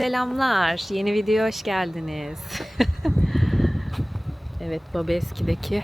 Selamlar. Yeni videoya hoş geldiniz. evet Babeski'deki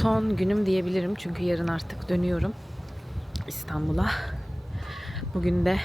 son günüm diyebilirim. Çünkü yarın artık dönüyorum İstanbul'a. Bugün de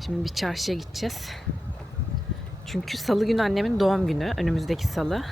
şimdi bir çarşıya gideceğiz. Çünkü salı günü annemin doğum günü. Önümüzdeki salı.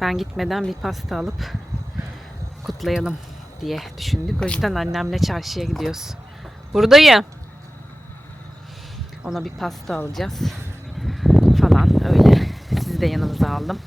Ben gitmeden bir pasta alıp kutlayalım diye düşündük. O yüzden annemle çarşıya gidiyoruz. Buradayım. Ona bir pasta alacağız. Falan öyle. Sizi de yanımıza aldım.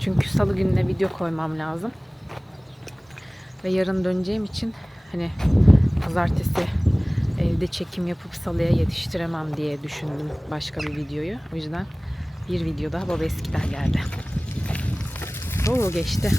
Çünkü salı gününe video koymam lazım. Ve yarın döneceğim için hani pazartesi evde çekim yapıp salıya yetiştiremem diye düşündüm başka bir videoyu. O yüzden bir video daha Baba Eski'den geldi. Oo geçti.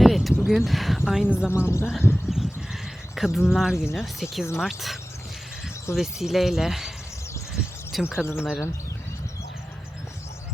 evet bugün aynı zamanda Kadınlar Günü 8 Mart. Bu vesileyle tüm kadınların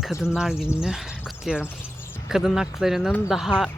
Kadınlar Günü'nü kutluyorum. Kadın haklarının daha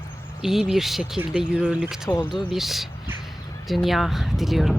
iyi bir şekilde yürürlükte olduğu bir dünya diliyorum.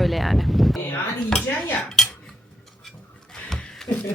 Öyle yani. Yani yiyeceksin ya.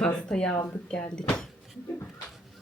Pastayı aldık geldik.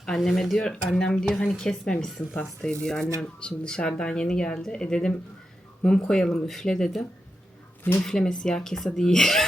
Anneme diyor, annem diyor hani kesmemişsin pastayı diyor. Annem şimdi dışarıdan yeni geldi. E dedim mum koyalım üfle dedim. Ne üflemesi ya kese değil.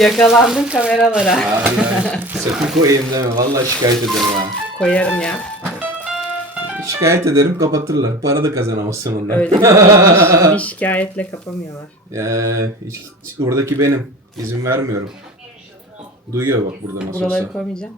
Yakalandım kameralara. Abi ya, sakın koyayım deme. Vallahi şikayet ederim ha. Koyarım ya. Şikayet ederim kapatırlar. Para da kazanamazsın ondan. Öyle bir, bir şikayetle kapamıyorlar. Ya, hiç, hiç- oradaki benim. İzin vermiyorum. Duyuyor bak burada nasıl Buraları olsa. koymayacağım.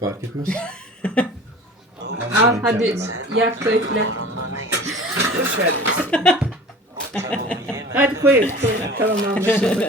Fark etmez. Al hadi yak da üfle. Boş ver. Hadi koy. koy. Tamam anlaşıldı.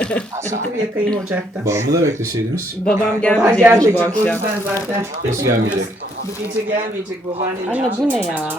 Çıktım yakayım ocakta. Babamı da bekleseydiniz. Babam Baban gelmeyecek bu gelmeyecek o akşam. yüzden zaten. Nasıl gelmeyecek? Bu gece gelmeyecek babaannem. Anne bu ne ya?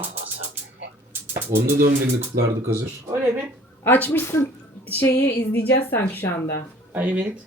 Onun da doğum gününü kutlardık hazır. Öyle mi? Açmışsın şeyi izleyeceğiz sanki şu anda. Ay evet.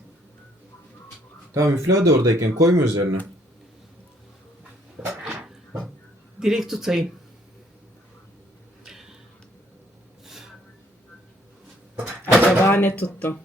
Tamam üfle hadi oradayken koyma üzerine. Direkt tutayım. Acaba ne tuttum?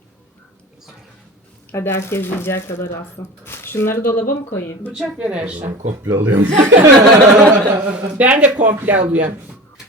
Hadi herkes yiyeceği kadar alsın. Şunları dolaba mı koyayım? Bıçak ver Erşen. Komple alıyorum. Ben de komple alıyorum.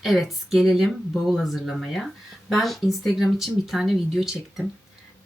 Evet gelelim bowl hazırlamaya. Ben Instagram için bir tane video çektim.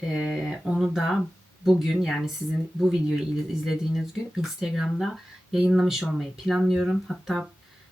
Ee, onu da bugün yani sizin bu videoyu izlediğiniz gün Instagram'da yayınlamış olmayı planlıyorum. Hatta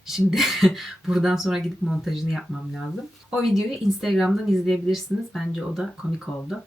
şimdi buradan sonra gidip montajını yapmam lazım. O videoyu Instagram'dan izleyebilirsiniz. Bence o da komik oldu.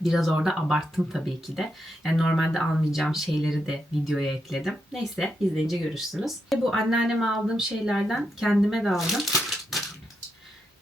Biraz orada abarttım tabii ki de. Yani normalde almayacağım şeyleri de videoya ekledim. Neyse izleyince görürsünüz. Bu anneanneme aldığım şeylerden kendime de aldım.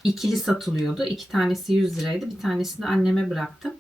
İkili satılıyordu. İki tanesi 100 liraydı. Bir tanesini anneme bıraktım.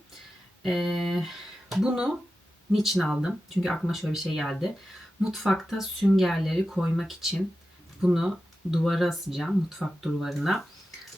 Ee, bunu niçin aldım? Çünkü aklıma şöyle bir şey geldi. Mutfakta süngerleri koymak için bunu duvara asacağım. Mutfak duvarına.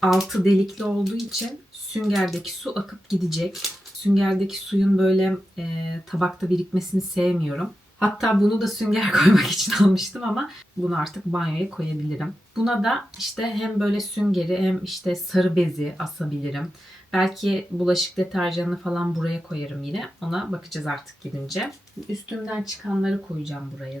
Altı delikli olduğu için süngerdeki su akıp gidecek. Süngerdeki suyun böyle e, tabakta birikmesini sevmiyorum. Hatta bunu da sünger koymak için almıştım ama bunu artık banyoya koyabilirim. Buna da işte hem böyle süngeri hem işte sarı bezi asabilirim. Belki bulaşık deterjanını falan buraya koyarım yine. Ona bakacağız artık gidince. Üstümden çıkanları koyacağım buraya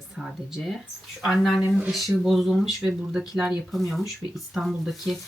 sadece. Şu anneannemin ışığı bozulmuş ve buradakiler yapamıyormuş. Ve İstanbul'daki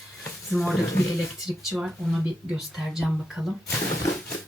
bizim oradaki bir elektrikçi var. Ona bir göstereceğim bakalım.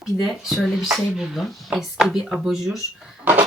Bir de şöyle bir şey buldum. Eski bir abajur.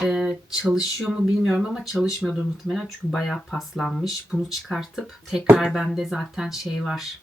Ee, çalışıyor mu bilmiyorum ama çalışmıyordur muhtemelen. Çünkü bayağı paslanmış. Bunu çıkartıp tekrar bende zaten şey var.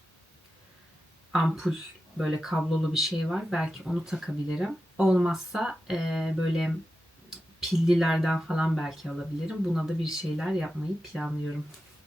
Ampul böyle kablolu bir şey var. Belki onu takabilirim. Olmazsa e, böyle pillilerden falan belki alabilirim. Buna da bir şeyler yapmayı planlıyorum.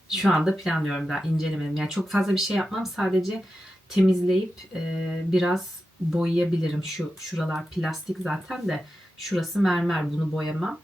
Şu anda planlıyorum daha incelemedim. Yani çok fazla bir şey yapmam. Sadece temizleyip e, biraz boyayabilirim. Şu şuralar plastik zaten de şurası mermer. Bunu boyamam.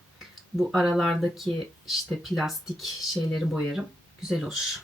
Bu aralardaki işte plastik şeyleri boyarım. Güzel olur.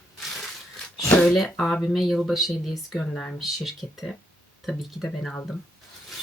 Şöyle abime yılbaşı hediyesi göndermiş şirketi. Tabii ki de ben aldım.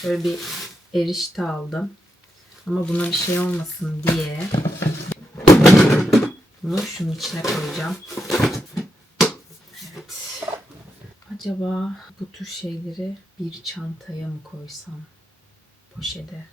Şöyle bir erişte aldım. Ama buna bir şey olmasın diye bunu şunun içine koyacağım. Acaba bu tür şeyleri bir çantaya mı koysam? Poşete.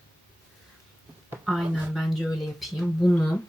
Aynen bence öyle yapayım. Bunu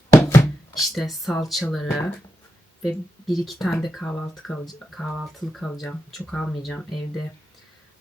işte salçaları ve bir iki tane de kahvaltı kalacak, kahvaltılık alacağım. Çok almayacağım. Evde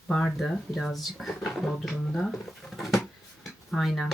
vardı birazcık Bodrum'da. Aynen.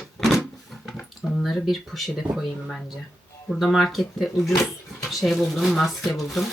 Onları bir poşete koyayım bence. Burada markette ucuz şey buldum, maske buldum.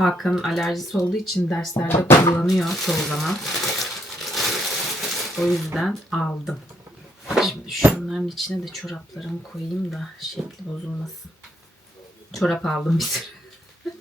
Hakan'ın alerjisi olduğu için derslerde kullanıyor çoğu zaman. O yüzden aldım. Şimdi şunların içine de çoraplarımı koyayım da şekli bozulmasın. Çorap aldım bir sürü.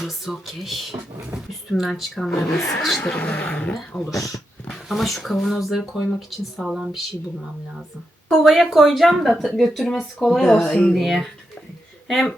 Burası okey. Üstümden çıkanları da sıkıştırıyorum mi? Olur. Ama şu kavanozları koymak için sağlam bir şey bulmam lazım. Kovaya koyacağım da götürmesi kolay olsun diye. Hem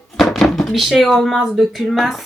bir şey olmaz, dökülmez.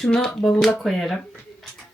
Şunu bavula koyarım.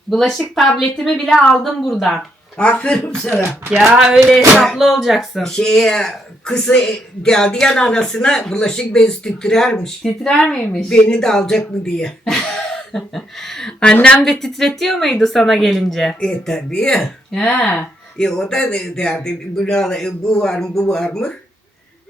Bulaşık tabletimi bile aldım buradan. Aferin sana. Ya öyle hesaplı olacaksın. Şeye kızı geldi yan anasına bulaşık bezi titrermiş. Titrer miymiş? Beni de alacak mı diye. Annem de titretiyor muydu sana gelince? E tabii. He. E o da de- derdi bu var mı bu var mı?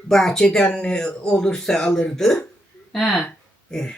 Bahçeden e, olursa alırdı. He. E,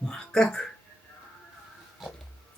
muhakkak.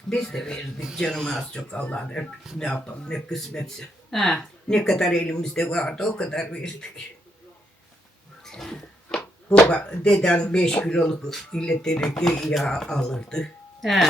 Biz de verirdik canım az çok Allah der. Ne yapalım ne kısmetse. He. Ne kadar elimizde vardı o kadar verirdik. Baba, deden 5 kiloluk ileterek yağ alırdı. He.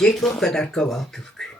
Yetecek o kadar kahvaltılık.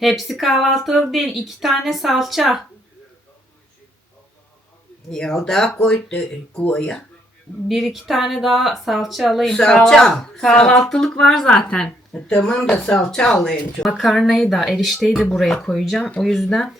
Hepsi kahvaltılık değil. iki tane salça. Yağ daha koydu kovaya. Bir iki tane daha salça alayım. Salça Kahval- al. kahvaltılık var zaten. E, Tamam da salça al en çok. Makarnayı da erişteyi de buraya koyacağım. O yüzden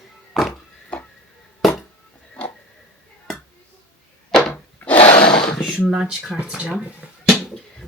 şundan çıkartacağım.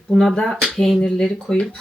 Buna da peynirleri koyup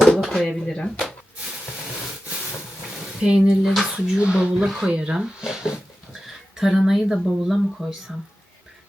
bavula koyabilirim. Peynirleri, sucuğu bavula koyarım. Taranayı da bavula mı koysam?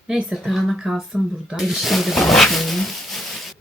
Neyse tarana kalsın burada. Erişteyi de buraya koyayım.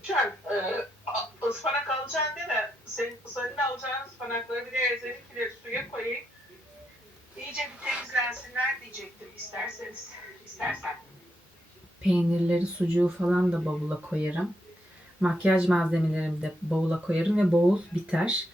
Şöyle, e, ıspanak alacaksın değil mi? Senin, senin alacağın ıspanakları bir de ezelikleri suya koyayım. İyice bir temizlensinler diyecektim isterseniz. İstersen. Peynirleri, sucuğu falan da bavula koyarım. Makyaj malzemelerimi de bavula koyarım ve bavul biter.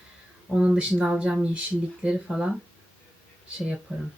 Onun dışında alacağım yeşillikleri falan şey yaparım.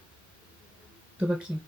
Dur bakayım.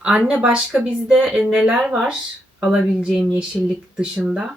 Anne başka bizde e, neler var alabileceğim yeşillik dışında?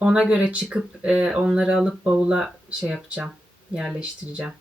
Ona göre çıkıp e, onları alıp bavula şey yapacağım, yerleştireceğim.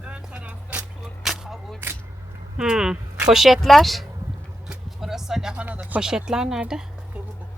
Ön tarafta turp, havuç. Hmm. Poşetler. Orası lahana da çıkar. Poşetler nerede? Dur burada.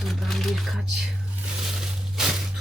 Şuradan birkaç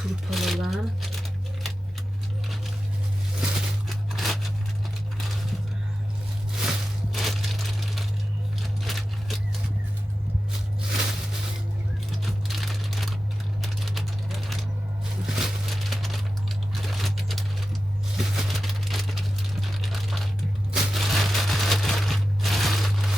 turp alalım.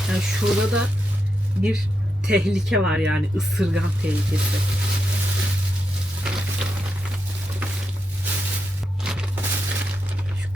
Yani şurada da bir tehlike var yani ısırgan tehlikesi.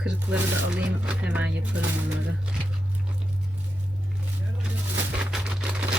Kırıkları da alayım hemen yaparım onları.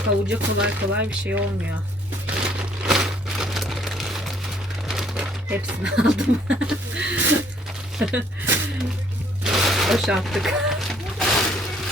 Havuca kolay kolay bir şey olmuyor. Hepsini aldım. Boşalttık.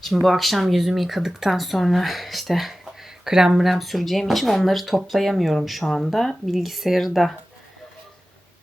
Şimdi bu akşam yüzümü yıkadıktan sonra işte krem mrem süreceğim için onları toplayamıyorum şu anda. Bilgisayarı da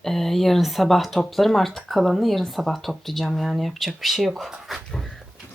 e, yarın sabah toplarım. Artık kalanını yarın sabah toplayacağım yani yapacak bir şey yok.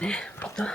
Ne bu da?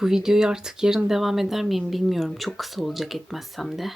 Bu videoyu artık yarın devam eder miyim bilmiyorum. Çok kısa olacak etmezsem de.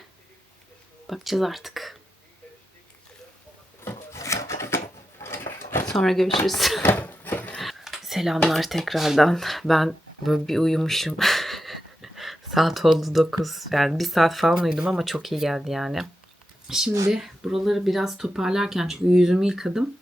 Bakacağız artık. Sonra görüşürüz. Selamlar tekrardan. Ben böyle bir uyumuşum. saat oldu 9. Yani bir saat falan uyudum ama çok iyi geldi yani. Şimdi buraları biraz toparlarken çünkü yüzümü yıkadım.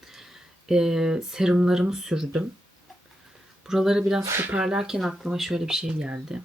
Ee, serumlarımı sürdüm. Buraları biraz toparlarken aklıma şöyle bir şey geldi.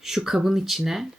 Şu kabın içine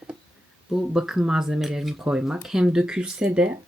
bu bakım malzemelerimi koymak. Hem dökülse de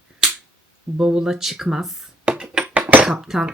bavula çıkmaz. Kaptan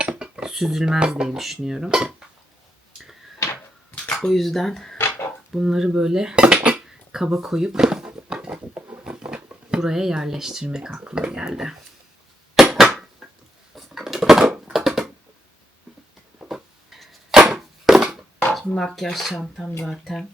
süzülmez diye düşünüyorum. O yüzden bunları böyle kaba koyup buraya yerleştirmek aklıma geldi. Şimdi makyaj çantam zaten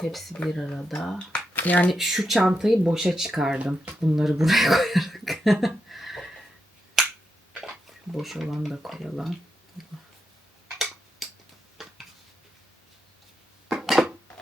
hepsi bir arada. Yani şu çantayı boşa çıkardım. Bunları buraya koyarak. Boş olan da koyalım.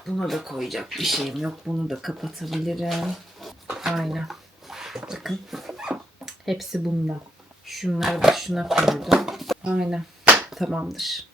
Buna da koyacak bir şeyim yok. Bunu da kapatabilirim. Aynen. Bakın. Hepsi bundan. Şunları da şuna koydum. Aynen. Tamamdır.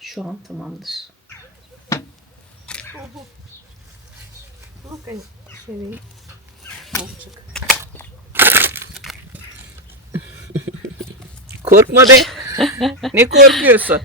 Şu an tamamdır. Korkma be. ne korkuyorsun?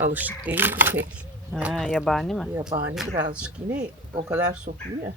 Alışık değil pek. Ha, yabani mi? Yabani birazcık yine o kadar sokuluyor ya.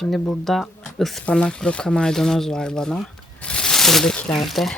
Şimdi burada ıspanak roka maydanoz var bana. Buradakiler de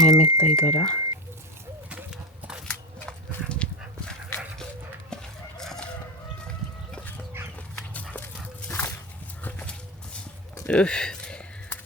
Mehmet dayılara. Üf.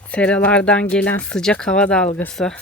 Seralardan gelen sıcak hava dalgası.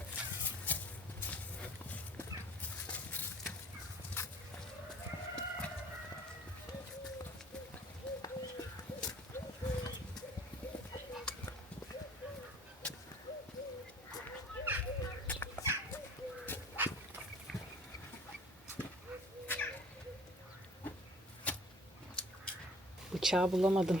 Bıçağı bulamadım.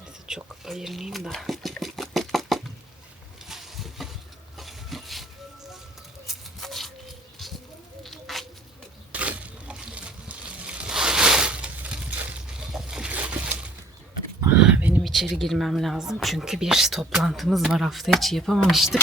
Neyse çok ayırmayayım da. Benim içeri girmem lazım çünkü bir toplantımız var hafta içi yapamamıştık.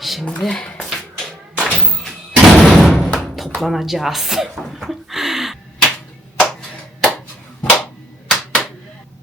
Şimdi toplanacağız.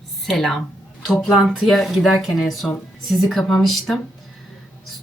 Selam. Toplantıya giderken en son sizi kapamıştım.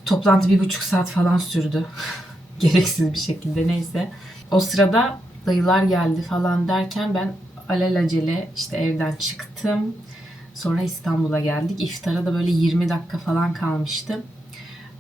Toplantı bir buçuk saat falan sürdü. Gereksiz bir şekilde neyse. O sırada dayılar geldi falan derken ben alelacele işte evden çıktım. Sonra İstanbul'a geldik. İftara da böyle 20 dakika falan kalmıştı.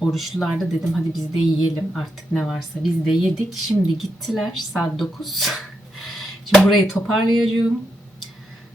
Oruçlular da dedim hadi biz de yiyelim artık ne varsa. Biz de yedik. Şimdi gittiler saat 9. Şimdi burayı toparlayacağım.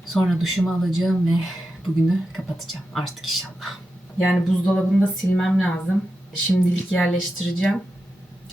Sonra duşumu alacağım ve bugünü kapatacağım artık inşallah. Yani buzdolabını da silmem lazım. Şimdilik yerleştireceğim.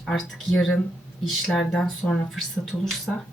Artık yarın işlerden sonra fırsat olursa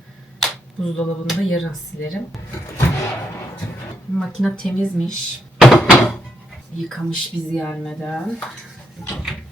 buzdolabını da yarın silerim. Makine temizmiş. Yıkamış biz gelmeden. Thank you.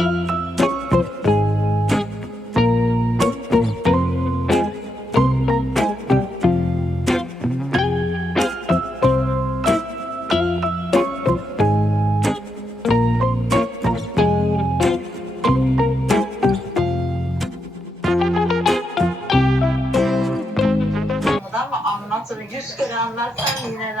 Anlat. Yüz kere anlatsan yine de.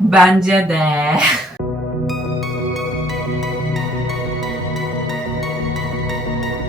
Bence de.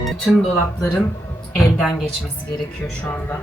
Bütün dolapların elden geçmesi gerekiyor şu anda.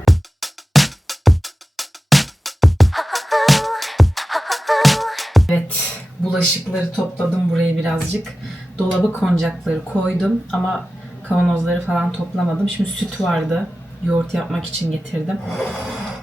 Evet, bulaşıkları topladım burayı birazcık. Dolaba koncakları koydum ama kavanozları falan toplamadım. Şimdi süt vardı. Yoğurt yapmak için getirdim.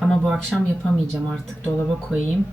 Ama bu akşam yapamayacağım artık. Dolaba koyayım.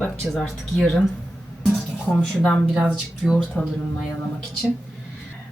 Bakacağız artık yarın. Komşudan birazcık yoğurt alırım mayalamak için.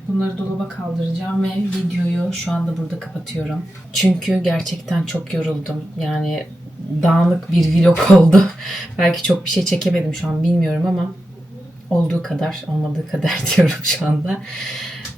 Bunları dolaba kaldıracağım ve videoyu şu anda burada kapatıyorum. Çünkü gerçekten çok yoruldum. Yani dağınık bir vlog oldu. Belki çok bir şey çekemedim şu an bilmiyorum ama olduğu kadar, olmadığı kadar diyorum şu anda.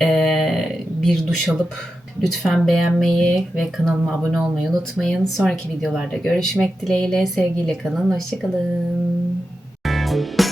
Ee, bir duş alıp Lütfen beğenmeyi ve kanalıma abone olmayı unutmayın. Sonraki videolarda görüşmek dileğiyle. Sevgiyle kalın. Hoşçakalın. Müzik